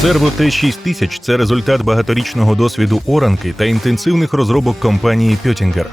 Серво Т6000 – це результат багаторічного досвіду оранки та інтенсивних розробок компанії Пьотінгер.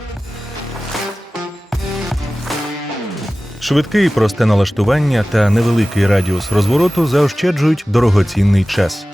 Швидке і просте налаштування та невеликий радіус розвороту заощаджують дорогоцінний час.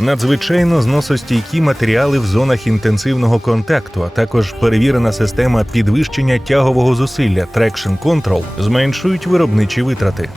Надзвичайно зносостійкі матеріали в зонах інтенсивного контакту, а також перевірена система підвищення тягового зусилля Traction Control зменшують виробничі витрати.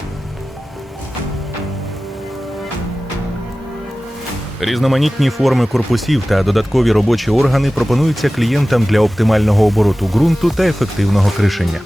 Різноманітні форми корпусів та додаткові робочі органи пропонуються клієнтам для оптимального обороту ґрунту та ефективного кришення.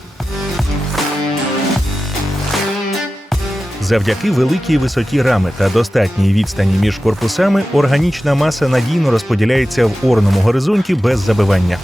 Завдяки великій висоті рами та достатній відстані між корпусами органічна маса надійно розподіляється в орному горизонті без забивання.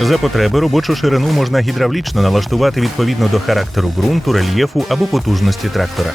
За потреби робочу ширину можна гідравлічно налаштувати відповідно до характеру ґрунту, рельєфу або потужності трактора.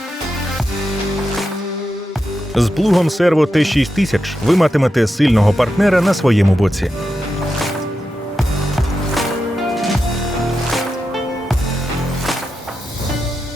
З плугом серво Т6000 ви матимете сильного партнера на своєму боці.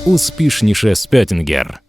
Успішніше Спьотінгер.